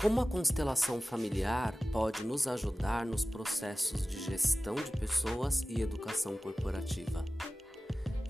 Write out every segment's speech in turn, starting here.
Como a constelação familiar pode nos ajudar nos processos de gestão de pessoas e educação corporativa?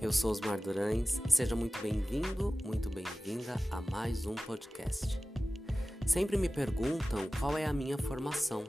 Eu sou Osmar Durães, seja muito bem-vindo, muito bem-vinda a mais um podcast. Sempre me perguntam qual é a minha formação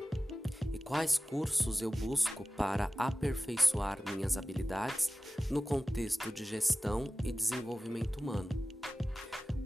e quais cursos eu busco para aperfeiçoar minhas habilidades no contexto de gestão e desenvolvimento humano.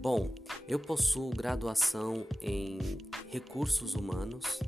Bom, eu possuo graduação em recursos humanos,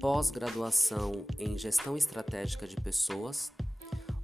pós-graduação em gestão estratégica de pessoas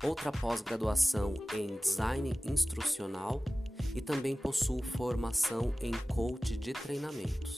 outra pós-graduação em design instrucional e também possuo formação em coach de treinamentos.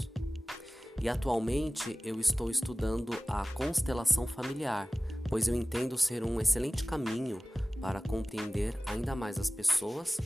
E atualmente eu estou estudando a constelação familiar, pois eu entendo ser um excelente caminho para compreender ainda mais as pessoas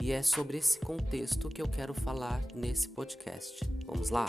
e é sobre esse contexto que eu quero falar nesse podcast. Vamos lá?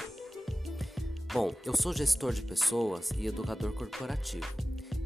Bom, eu sou gestor de pessoas e educador corporativo.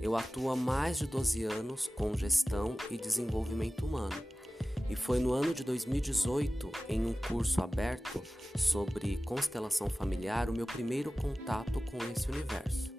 Eu atuo há mais de 12 anos com gestão e desenvolvimento humano. E foi no ano de 2018, em um curso aberto sobre constelação familiar, o meu primeiro contato com esse universo.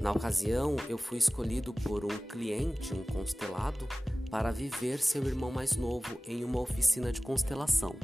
Na ocasião, eu fui escolhido por um cliente, um constelado, para viver seu irmão mais novo em uma oficina de constelação.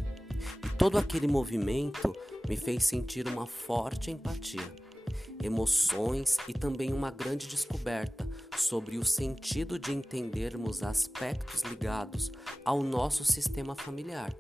E todo aquele movimento me fez sentir uma forte empatia emoções e também uma grande descoberta sobre o sentido de entendermos aspectos ligados ao nosso sistema familiar,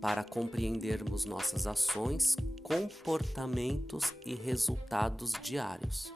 para compreendermos nossas ações, comportamentos e resultados diários.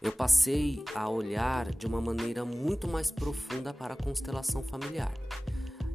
Eu passei a olhar de uma maneira muito mais profunda para a constelação familiar.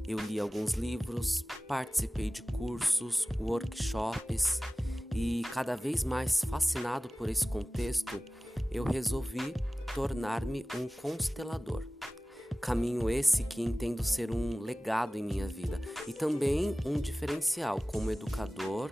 Eu li alguns livros, participei de cursos, workshops e cada vez mais fascinado por esse contexto, eu resolvi tornar-me um constelador. Caminho esse que entendo ser um legado em minha vida e também um diferencial como educador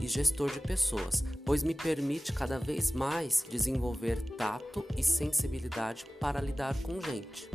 e gestor de pessoas, pois me permite cada vez mais desenvolver tato e sensibilidade para lidar com gente.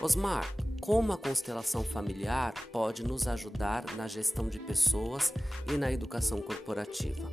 Osmar, como a constelação familiar pode nos ajudar na gestão de pessoas e na educação corporativa?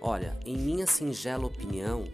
Olha, em minha singela opinião,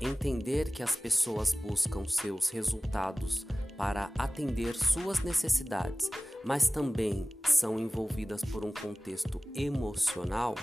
entender que as pessoas buscam seus resultados para atender suas necessidades, mas também são envolvidas por um contexto emocional,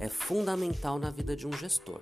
é fundamental na vida de um gestor.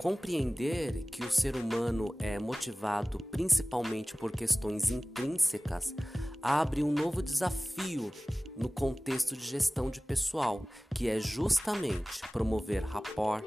Compreender que o ser humano é motivado principalmente por questões intrínsecas abre um novo desafio no contexto de gestão de pessoal, que é justamente promover rapport,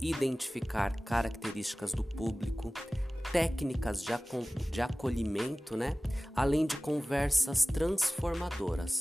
identificar características do público, técnicas de, acolhimento, né? além de conversas transformadoras,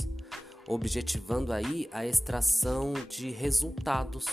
objetivando aí a extração de resultados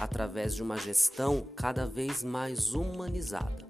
através de uma gestão cada vez mais humanizada.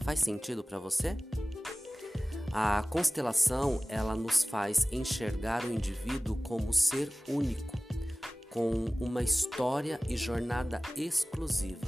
Faz sentido para você? A constelação, ela nos faz enxergar o indivíduo como ser único, com uma história e jornada exclusiva,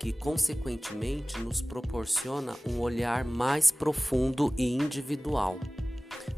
que consequentemente nos proporciona um olhar mais profundo e individual,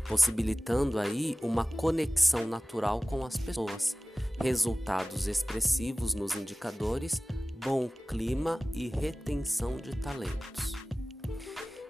possibilitando aí uma conexão natural com as pessoas resultados expressivos nos indicadores, bom clima e retenção de talentos.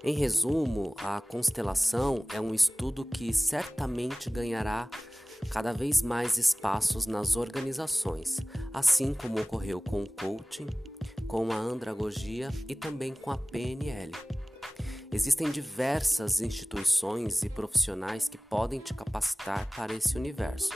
Em resumo, a constelação é um estudo que certamente ganhará cada vez mais espaços nas organizações, assim como ocorreu com o coaching, com a andragogia e também com a PNL. Existem diversas instituições e profissionais que podem te capacitar para esse universo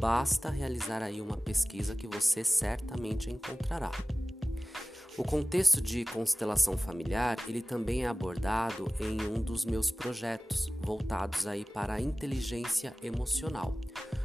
Basta realizar aí uma pesquisa que você certamente encontrará. O contexto de constelação familiar, ele também é abordado em um dos meus projetos voltados aí para a inteligência emocional,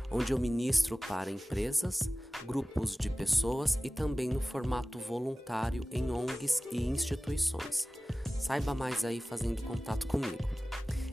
onde eu ministro para empresas, grupos de pessoas e também no formato voluntário em ONGs e instituições. Saiba mais aí fazendo contato comigo.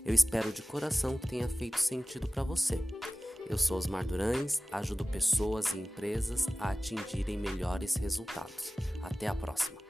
Eu espero de coração que tenha feito sentido para você. Eu sou Osmar Durães, ajudo pessoas e empresas a atingirem melhores resultados. Até a próxima!